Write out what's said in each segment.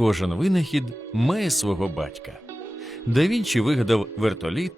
Кожен винахід має свого батька. Да Вінчі вигадав вертоліт,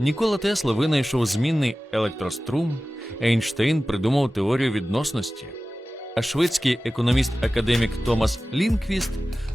Нікола Тесла винайшов змінний електрострум, Ейнштейн придумав теорію відносності, а шведський економіст-академік Томас Лінквіст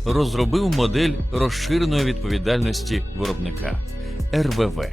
розробив модель розширеної відповідальності виробника РВВ.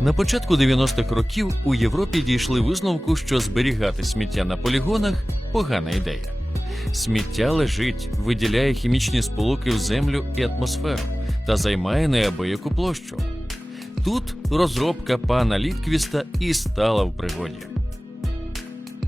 На початку 90-х років у Європі дійшли висновку, що зберігати сміття на полігонах погана ідея. Сміття лежить, виділяє хімічні сполуки в землю і атмосферу та займає неабияку площу. Тут розробка пана Літквіста і стала в пригоді.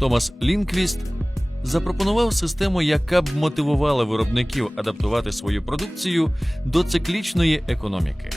Томас Лінквіст запропонував систему, яка б мотивувала виробників адаптувати свою продукцію до циклічної економіки.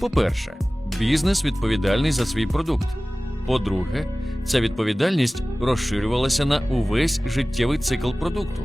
По-перше, бізнес відповідальний за свій продукт. По-друге, ця відповідальність розширювалася на увесь життєвий цикл продукту.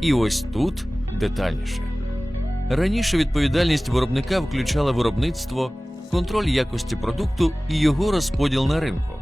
І ось тут детальніше. Раніше відповідальність виробника включала виробництво, контроль якості продукту і його розподіл на ринку.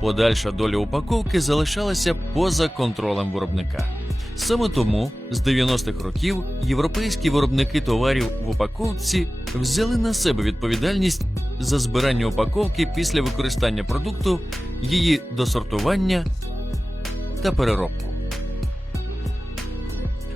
Подальша доля упаковки залишалася поза контролем виробника. Саме тому з 90-х років європейські виробники товарів в упаковці взяли на себе відповідальність за збирання упаковки після використання продукту, її досортування та переробку.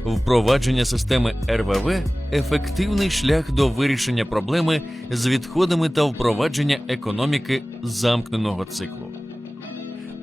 Впровадження системи РВВ ефективний шлях до вирішення проблеми з відходами та впровадження економіки замкненого циклу.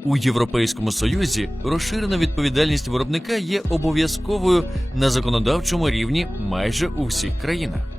У Європейському Союзі розширена відповідальність виробника є обов'язковою на законодавчому рівні майже у всіх країнах.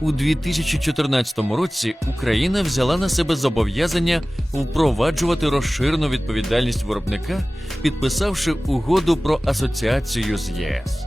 У 2014 році Україна взяла на себе зобов'язання впроваджувати розширену відповідальність виробника, підписавши угоду про асоціацію з ЄС.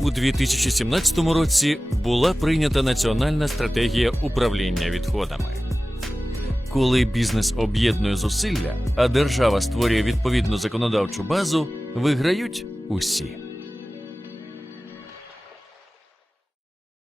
У 2017 році була прийнята національна стратегія управління відходами. Коли бізнес об'єднує зусилля, а держава створює відповідну законодавчу базу, виграють усі.